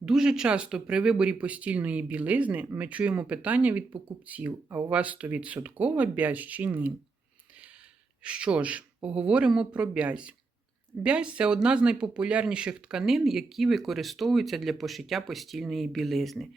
Дуже часто при виборі постільної білизни ми чуємо питання від покупців: а у вас 100% бязь чи ні? Що ж, поговоримо про бязь. Бязь це одна з найпопулярніших тканин, які використовуються для пошиття постільної білизни.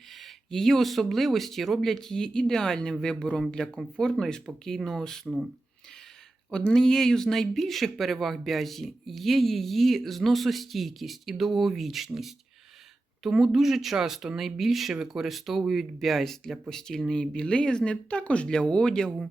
Її особливості роблять її ідеальним вибором для комфортного і спокійного сну. Однією з найбільших переваг бязі є її зносостійкість і довговічність. Тому дуже часто найбільше використовують бязь для постільної білизни, також для одягу.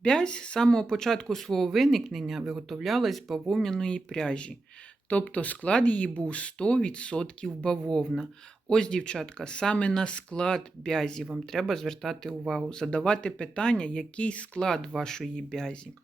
Бязь з самого початку свого виникнення виготовлялась з бавовняної пряжі, тобто склад її був 100% бавовна. Ось, дівчатка, саме на склад бязі вам треба звертати увагу, задавати питання, який склад вашої бязі.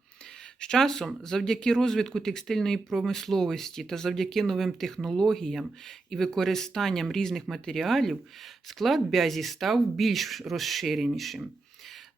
З часом, завдяки розвитку текстильної промисловості та завдяки новим технологіям і використанням різних матеріалів, склад бязі став більш розширенішим.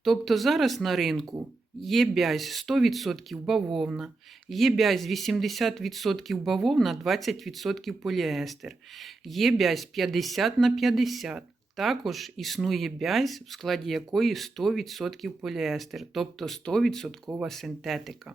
Тобто зараз на ринку є бязь 100% бавовна, є бязь 80% бавовна, 20% поліестер, є бязь 50 на 50. Також існує бязь, в складі якої 100% поліестер, тобто 100% синтетика.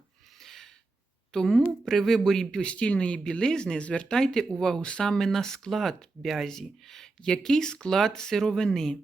Тому при виборі постільної білизни звертайте увагу саме на склад бязі, який склад сировини.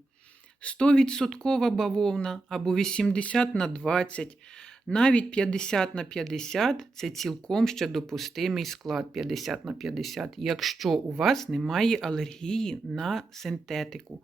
100% бавовна або 80 на 20, навіть 50 на 50 це цілком ще допустимий склад 50 на 50, якщо у вас немає алергії на синтетику.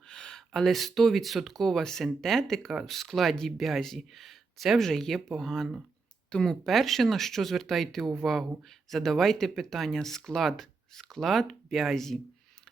Але 100% синтетика в складі бязі це вже є погано. Тому перше, на що звертайте увагу, задавайте питання склад, склад бязі,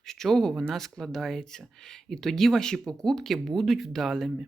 з чого вона складається. І тоді ваші покупки будуть вдалими.